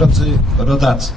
Drodzy rodacy,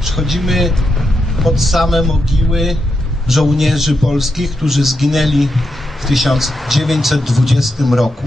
przychodzimy pod same mogiły żołnierzy polskich, którzy zginęli w 1920 roku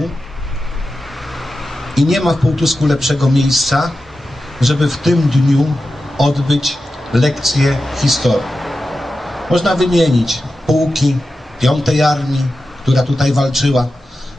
i nie ma w Półtusku lepszego miejsca, żeby w tym dniu odbyć lekcję historii. Można wymienić pułki Piątej Armii, która tutaj walczyła,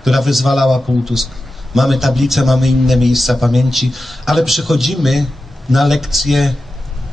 która wyzwalała Półtusk. Mamy tablice, mamy inne miejsca pamięci, ale przychodzimy na lekcję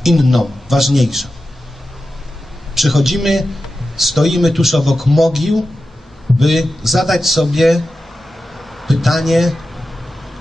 inną, ważniejszą. Przychodzimy, stoimy tuż obok mogił, by zadać sobie pytanie,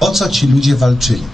o co ci ludzie walczyli.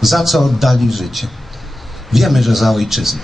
Za co oddali życie? Wiemy, że za ojczyznę.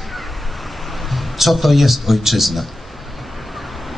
Co to jest ojczyzna?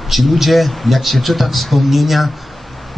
Ci ludzie, jak się czyta wspomnienia,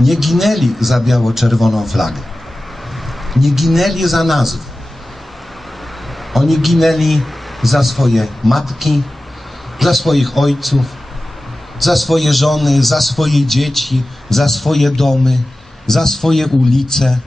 nie ginęli za biało-czerwoną flagę. Nie ginęli za nazwę. Oni ginęli za swoje matki, za swoich ojców, za swoje żony, za swoje dzieci, za swoje domy, za swoje ulice,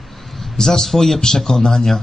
za swoje przekonania,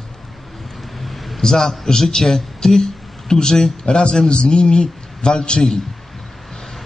za życie tych, którzy razem z nimi walczyli.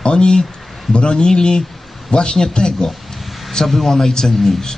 Oni bronili właśnie tego, co było najcenniejsze.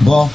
Bo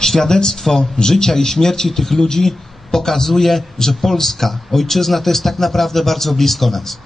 świadectwo życia i śmierci tych ludzi pokazuje, że Polska, ojczyzna, to jest tak naprawdę bardzo blisko nas.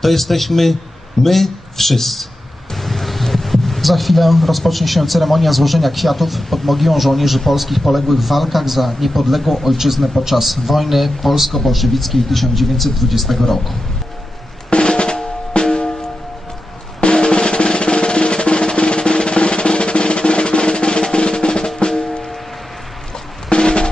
To jesteśmy my wszyscy. Za chwilę rozpocznie się ceremonia złożenia kwiatów pod mogiłą żołnierzy polskich poległych w walkach za niepodległą ojczyznę podczas wojny polsko-bolszewickiej 1920 roku.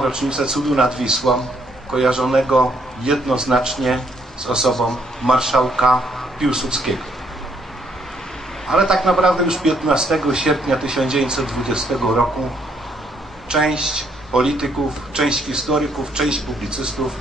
25. rocznicę cudu nad Wisłą, kojarzonego jednoznacznie z osobą marszałka Piłsudskiego. Ale tak naprawdę już 15 sierpnia 1920 roku część polityków, część historyków, część publicystów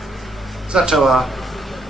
zaczęła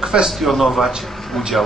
kwestionować udział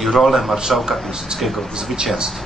i rolę marszałka Piłsudskiego w zwycięstwie.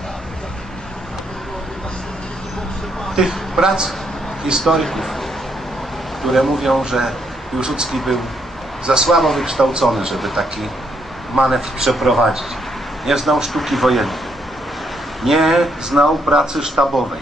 Tych prac historyków, które mówią, że Piłsudski był za słabo wykształcony, żeby taki manewr przeprowadzić. Nie znał sztuki wojennej. Nie znał pracy sztabowej.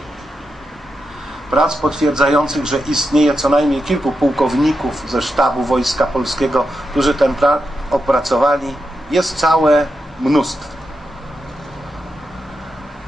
Prac potwierdzających, że istnieje co najmniej kilku pułkowników ze sztabu Wojska Polskiego, którzy ten plan opracowali, jest całe mnóstwo.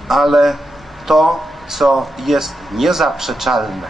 Ale to, co jest niezaprzeczalne,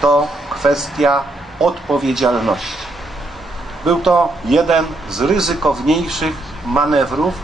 to kwestia odpowiedzialności. Był to jeden z ryzykowniejszych manewrów,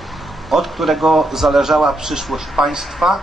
od którego zależała przyszłość państwa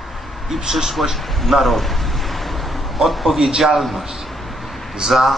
i przyszłość narodu. Odpowiedzialność za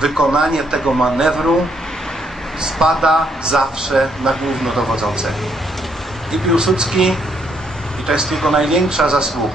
wykonanie tego manewru spada zawsze na głównodowodzącego. I Piłsudski, i to jest jego największa zasługa,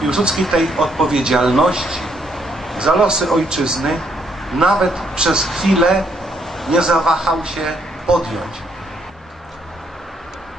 Piłsudski tej odpowiedzialności za losy ojczyzny nawet przez chwilę nie zawahał się podjąć.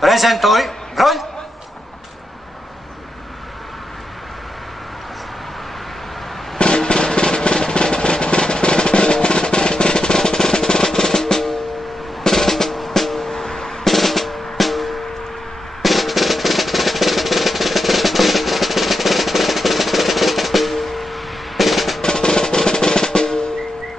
Prezentuj broń